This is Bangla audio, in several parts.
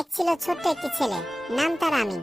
এক ছিল ছোট্ট একটি ছেলে, নাম তার আমিন।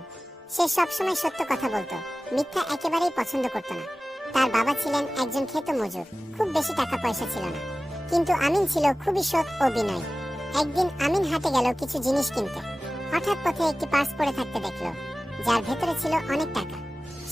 সে সবসময় সত্য কথা বলতো, মিথ্যা একেবারেই পছন্দ করত না। তার বাবা ছিলেন একজন ক্ষেত মজুর, খুব বেশি টাকা পয়সা ছিল না। কিন্তু আমিন ছিল খুবই সৎ ও বিনয়ী। একদিন আমিন হাটে গেল কিছু জিনিস কিনতে। হঠাৎ পথে একটি পার্স পড়ে থাকতে দেখল, যার ভেতরে ছিল অনেক টাকা।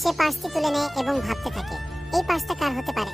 সে পার্সটি তুলে নেয় এবং ভাবতে থাকে, এই পার্সটা কার হতে পারে?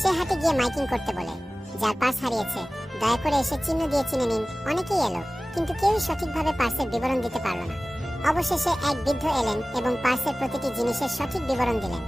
সে হাটে গিয়ে মাইকিং করতে বলে, যার পার্স হারিয়েছে, দয়া করে এসে চিহ্ন দিয়ে চিনে নিন, অনেকেই এলো। কিন্তু কেউই সঠিকভাবে পার্সের বিবরণ দিতে পারল না। অবশেষে এক বৃদ্ধ এলেন এবং পার্সের প্রতিটি জিনিসের সঠিক বিবরণ দিলেন।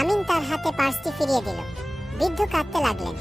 আমিন তার হাতে পার্সটি ফিরিয়ে দিল। বৃদ্ধ কাঁদতে লাগলেন।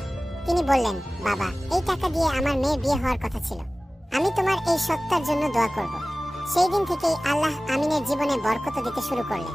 তিনি বললেন, বাবা, এই টাকা দিয়ে আমার মেয়ের বিয়ে হওয়ার কথা ছিল। আমি তোমার এই সত্তার জন্য দোয়া করব। সেই দিন থেকেই আল্লাহ আমিনের জীবনে বরকত দিতে শুরু করলেন।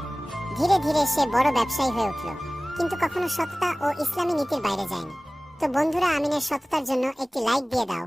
ধীরে ধীরে সে বড় ব্যবসায়ী হয়ে উঠল। কিন্তু কখনো সততা ও ইসলামী নীতির বাইরে যায়নি। তো বন্ধুরা, আমিনের সততার জন্য একটি লাইক দিয়ে দাও।